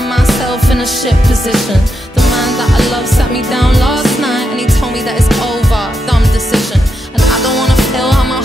found myself in a shit position. The man that I love sat me down last night and he told me that it's over, dumb decision. And I don't wanna feel how my